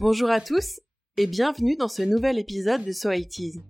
Bonjour à tous et bienvenue dans ce nouvel épisode de So 80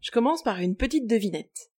Je commence par une petite devinette.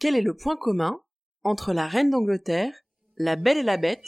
Quel est le point commun entre la reine d'Angleterre, la belle et la bête,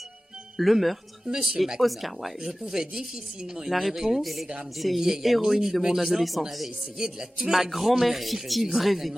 le meurtre Monsieur et Oscar Wilde? Je pouvais difficilement La réponse, c'est une héroïne de mon adolescence. de tuer, Ma grand-mère fictive rêvée.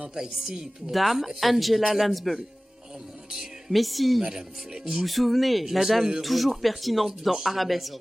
Dame Angela Lansbury. Oh mon Dieu, Mais si, vous vous souvenez, Je la dame toujours pertinente dans Arabesque.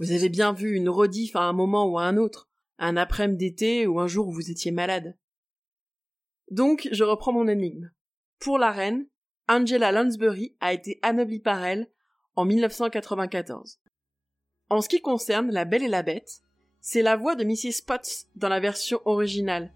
Vous avez bien vu une rediff à un moment ou à un autre, un après-midi d'été ou un jour où vous étiez malade. Donc, je reprends mon énigme. Pour la reine, Angela Lansbury a été anoblie par elle en 1994. En ce qui concerne La Belle et la Bête, c'est la voix de Mrs. Potts dans la version originale,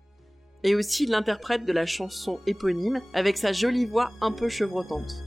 et aussi l'interprète de la chanson éponyme avec sa jolie voix un peu chevrotante.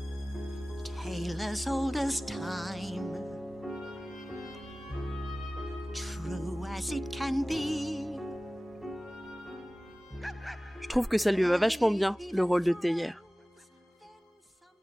Je trouve que ça lui va vachement bien, le rôle de théière.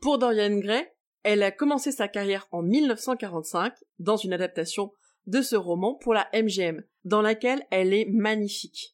Pour Dorian Gray, elle a commencé sa carrière en 1945 dans une adaptation de ce roman pour la MGM, dans laquelle elle est magnifique.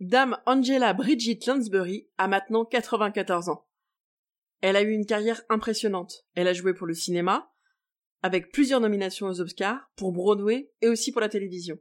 Dame Angela Bridget Lansbury a maintenant 94 ans. Elle a eu une carrière impressionnante. Elle a joué pour le cinéma, avec plusieurs nominations aux Oscars, pour Broadway et aussi pour la télévision.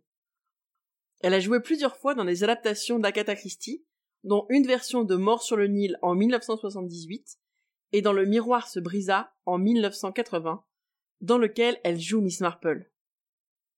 Elle a joué plusieurs fois dans des adaptations d'Agatha Christie, dont une version de Mort sur le Nil en 1978 et dans Le miroir se brisa en 1980, dans lequel elle joue Miss Marple.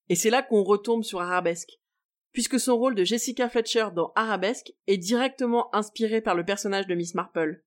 Et c'est là qu'on retombe sur Arabesque, puisque son rôle de Jessica Fletcher dans Arabesque est directement inspiré par le personnage de Miss Marple.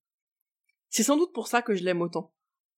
C'est sans doute pour ça que je l'aime autant.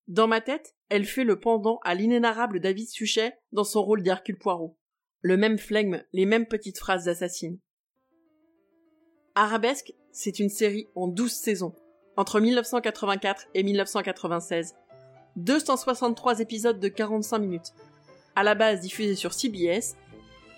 Dans ma tête, elle fait le pendant à l'inénarrable David Suchet dans son rôle d'Hercule Poirot. Le même flegme, les mêmes petites phrases assassines. Arabesque, c'est une série en 12 saisons, entre 1984 et 1996. 263 épisodes de 45 minutes. À la base diffusés sur CBS,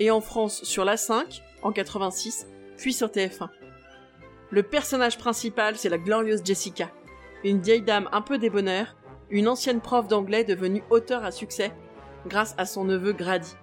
et en France sur la 5, en 86, puis sur TF1. Le personnage principal, c'est la glorieuse Jessica, une vieille dame un peu débonnaire, une ancienne prof d'anglais devenue auteur à succès grâce à son neveu Grady.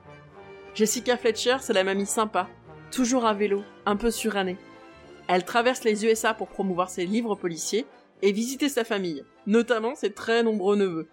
Jessica Fletcher, c'est la mamie sympa, toujours à vélo, un peu surannée. Elle traverse les USA pour promouvoir ses livres policiers et visiter sa famille, notamment ses très nombreux neveux.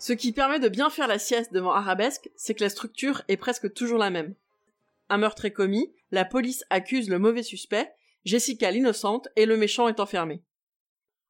Ce qui permet de bien faire la sieste devant Arabesque, c'est que la structure est presque toujours la même. Un meurtre est commis, la police accuse le mauvais suspect, Jessica l'innocente et le méchant est enfermé.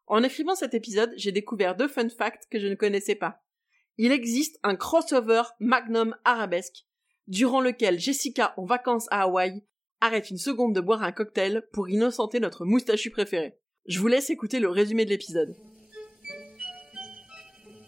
En écrivant cet épisode, j'ai découvert deux fun facts que je ne connaissais pas. Il existe un crossover Magnum Arabesque, durant lequel Jessica, en vacances à Hawaï, arrête une seconde de boire un cocktail pour innocenter notre moustachu préféré. Je vous laisse écouter le résumé de l'épisode.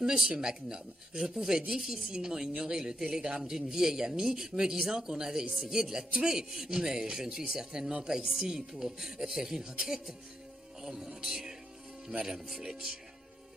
Monsieur Magnum, je pouvais difficilement ignorer le télégramme d'une vieille amie me disant qu'on avait essayé de la tuer, mais je ne suis certainement pas ici pour faire une enquête. Oh mon Dieu, Madame Fletcher.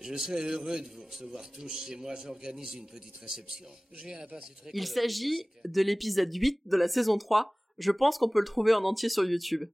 Je serais heureux de vous recevoir tous chez moi. J'organise une petite réception. Un très Il s'agit de l'épisode 8 de la saison 3. Je pense qu'on peut le trouver en entier sur YouTube.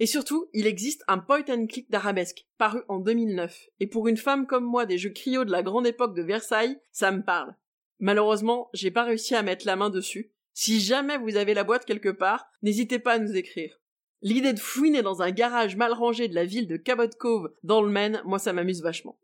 Et surtout, il existe un point and click d'arabesque, paru en 2009. Et pour une femme comme moi des jeux cryo de la grande époque de Versailles, ça me parle. Malheureusement, j'ai pas réussi à mettre la main dessus. Si jamais vous avez la boîte quelque part, n'hésitez pas à nous écrire. L'idée de fouiner dans un garage mal rangé de la ville de Cabot Cove, dans le Maine, moi ça m'amuse vachement.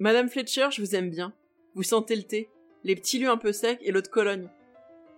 Madame Fletcher, je vous aime bien. Vous sentez le thé, les petits lieux un peu secs et l'eau de Cologne.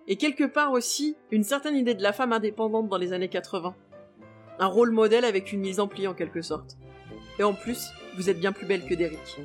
Et quelque part aussi, une certaine idée de la femme indépendante dans les années 80. Un rôle modèle avec une mise en pli en quelque sorte. Et en plus, vous êtes bien plus belle que Derrick.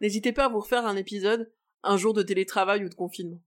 N'hésitez pas à vous refaire un épisode, un jour de télétravail ou de confinement.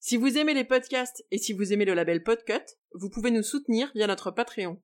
Si vous aimez les podcasts et si vous aimez le label Podcut, vous pouvez nous soutenir via notre Patreon.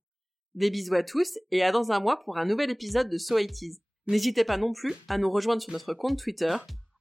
Des bisous à tous et à dans un mois pour un nouvel épisode de So 80s. N'hésitez pas non plus à nous rejoindre sur notre compte Twitter,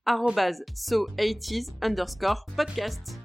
arrobase so80s underscore podcast.